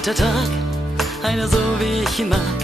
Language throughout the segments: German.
guter Tag, einer so wie ich ihn mag.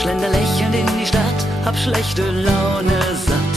Schlender lächelnd in die Stadt, hab schlechte Laune satt.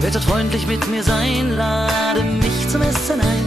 Wird dort freundlich mit mir sein, lade mich zum Essen ein.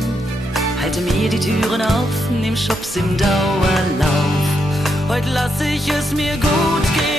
Halte mir die Türen auf, nimm Shops im Dauerlauf. Heute lass ich es mir gut gehen.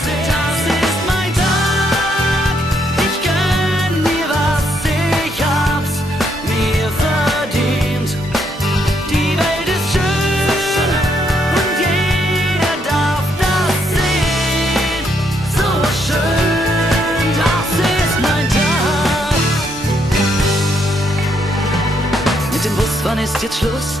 Ist jetzt Schluss.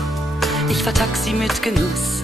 Ich fahr Taxi mit Genuss.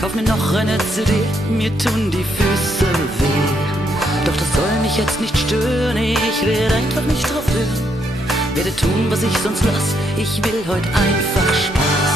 Kauf mir noch eine CD, mir tun die Füße weh. Doch das soll mich jetzt nicht stören, ich werde einfach nicht drauf hören. Werde tun, was ich sonst lass, ich will heute einfach Spaß.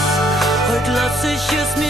Heute lass ich es mir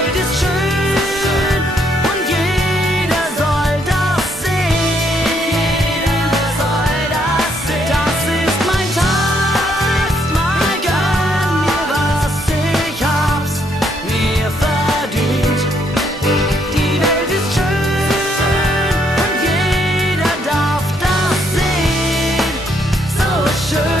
should